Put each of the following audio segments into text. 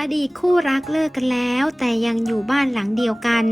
อดีตคู่รักเลิกกันแล้ว แต่ยังอยู่บ้านหลังเดียวกัน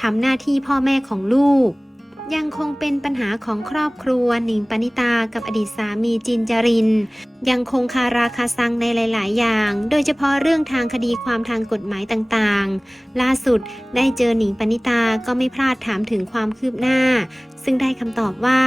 ทำหน้าที่พ่อแม่ของลูก ยังคงเป็นปัญหาของครอบครัวหนิงปณิตากับอดีตสามีจินจาริน ยังคงคาราคาซังในหลาย ๆ อย่าง โดยเฉพาะเรื่องทางคดีความทางกฎหมายต่าง ๆ ล่าสุดได้เจอหนิงปณิตาก็ไม่พลาดถามถึงความคืบหน้า ซึ่งได้คำตอบว่า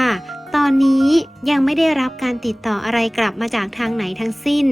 อนนี้ยังไม่ได้รับการติดต่ออะไรกลับมาจากทางไหนทั้งสิ้น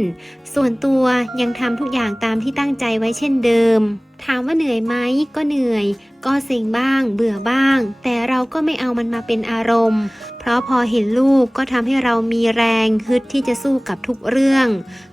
ส่วนตัวยังทำทุกอย่างตามที่ตั้งใจไว้เช่นเดิม ถามว่าเหนื่อยไหมก็เหนื่อย ก็เซ็งบ้าง เบื่อบ้าง แต่เราก็ไม่เอามันมาเป็นอารมณ์ เพราะพอเห็นลูกก็ทำให้เรามีแรงฮึดที่จะสู้กับทุกเรื่อง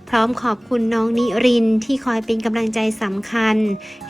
พร้อมขอบคุณน้องนิรินที่คอยเป็นกำลังใจสำคัญ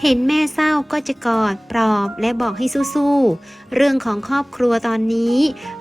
เห็นแม่เศร้าก็จะกอดปลอบและบอกให้สู้ๆ เรื่องของครอบครัวตอนนี้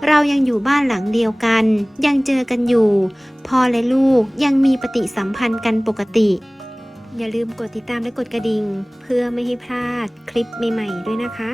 เรายังอยู่บ้านหลังเดียวกัน ยังเจอกันอยู่ พ่อและลูกยังมีปฏิสัมพันธ์กันปกติอย่าลืมกดติดตามและกดกระดิ่ง เพื่อไม่ให้พลาดคลิปใหม่ ๆ ด้วยนะคะ